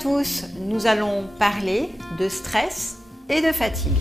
Tous, nous allons parler de stress et de fatigue.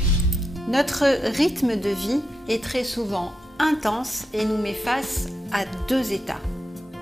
Notre rythme de vie est très souvent intense et nous met face à deux états,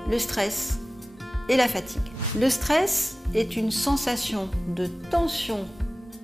le stress et la fatigue. Le stress est une sensation de tension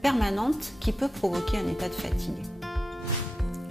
permanente qui peut provoquer un état de fatigue.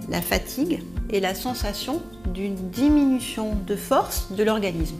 La fatigue est la sensation d'une diminution de force de l'organisme.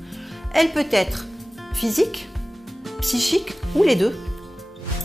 Elle peut être physique, psychique ou les deux.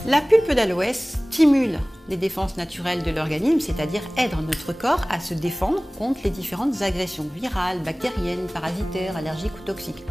La pulpe d'aloès stimule les défenses naturelles de l'organisme, c'est-à-dire aide notre corps à se défendre contre les différentes agressions virales, bactériennes, parasitaires, allergiques ou toxiques.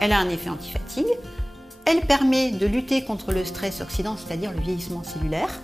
Elle a un effet antifatigue. Elle permet de lutter contre le stress oxydant, c'est-à-dire le vieillissement cellulaire.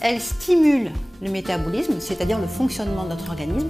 Elle stimule le métabolisme, c'est-à-dire le fonctionnement de notre organisme.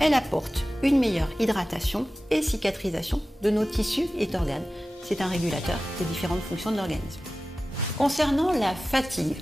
Elle apporte une meilleure hydratation et cicatrisation de nos tissus et organes. C'est un régulateur des différentes fonctions de l'organisme. Concernant la fatigue,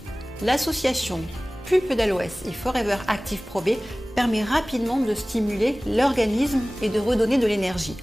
l'association pulpe d'aloès et Forever Active Pro B permet rapidement de stimuler l'organisme et de redonner de l'énergie.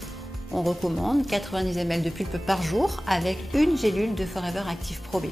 On recommande 90 ml de pulpe par jour avec une gélule de Forever Active Pro B.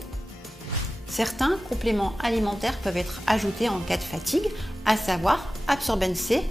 Certains compléments alimentaires peuvent être ajoutés en cas de fatigue, à savoir Absorbent C,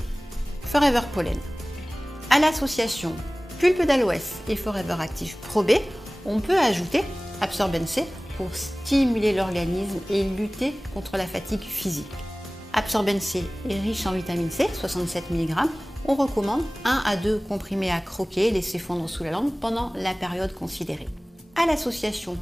Forever Pollen. À l'association pulpe d'aloès et Forever Active Pro B, on peut ajouter Absorbent C pour stimuler l'organisme et lutter contre la fatigue physique. Absorbent C est riche en vitamine C, 67 mg. On recommande 1 à 2 comprimés à croquer et laisser fondre sous la langue pendant la période considérée. À l'association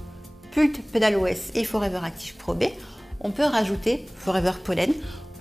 Pulpe d'aloès et Forever Active Pro B, on peut rajouter Forever Pollen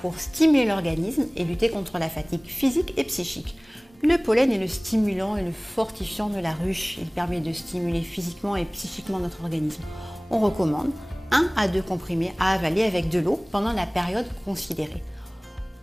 pour stimuler l'organisme et lutter contre la fatigue physique et psychique. Le pollen est le stimulant et le fortifiant de la ruche. Il permet de stimuler physiquement et psychiquement notre organisme. On recommande 1 à 2 comprimés à avaler avec de l'eau pendant la période considérée.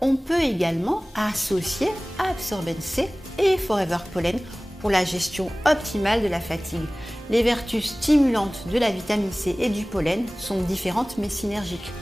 On peut également associer Absorbent C et Forever Pollen pour la gestion optimale de la fatigue. Les vertus stimulantes de la vitamine C et du pollen sont différentes mais synergiques.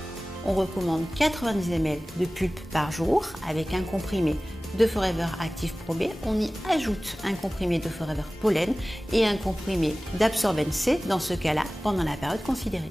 On recommande 90 ml de pulpe par jour avec un comprimé de Forever Active Pro B. On y ajoute un comprimé de Forever Pollen et un comprimé d'Absorbent C dans ce cas-là pendant la période considérée.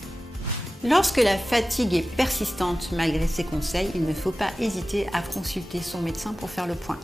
Lorsque la fatigue est persistante malgré ces conseils, il ne faut pas hésiter à consulter son médecin pour faire le point.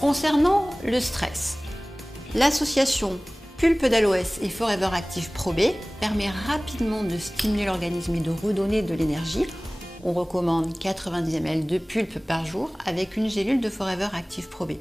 Concernant le stress, l'association Pulpe d'aloès et Forever Active Pro B permet rapidement de stimuler l'organisme et de redonner de l'énergie on recommande 90 ml de pulpe par jour avec une gélule de Forever Active Pro B.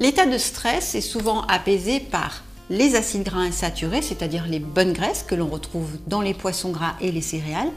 L'état de stress est souvent apaisé par les acides gras insaturés, c'est-à-dire les bonnes graisses que l'on retrouve dans les poissons gras et les céréales,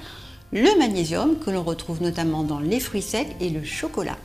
le magnésium que l'on retrouve notamment dans les fruits secs et le chocolat.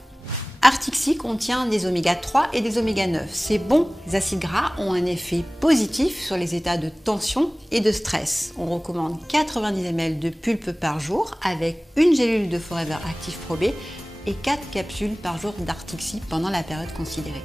Artixi contient des oméga 3 et des oméga 9. Ces bons acides gras ont un effet positif sur les états de tension et de stress. On recommande 90 ml de pulpe par jour avec une gélule de Forever Active Pro et 4 capsules par jour d'Artixi pendant la période considérée.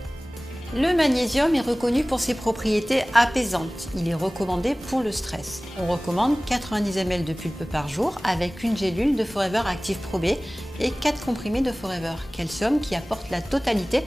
Le magnésium est reconnu pour ses propriétés apaisantes. Il est recommandé pour le stress. On recommande 90 ml de pulpe par jour avec une gélule de Forever Active Pro et 4 comprimés de Forever Calcium qui apportent la totalité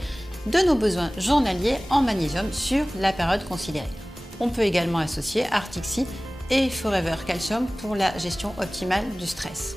de nos besoins journaliers en magnésium sur la période considérée. On peut également associer Artixi et Forever Calcium pour la gestion optimale du stress.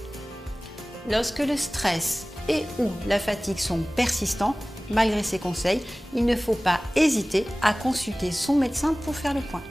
Lorsque le stress et ou la fatigue sont persistants, malgré ces conseils, il ne faut pas hésiter à consulter son médecin pour faire le point.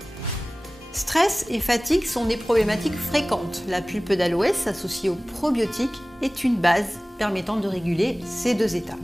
Stress et fatigue sont des problématiques fréquentes. La pulpe d'aloès associée aux probiotiques est une base permettant de réguler ces deux états.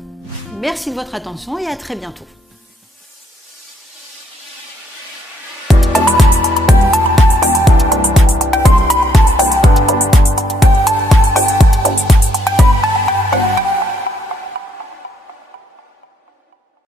Merci de votre attention et à très bientôt.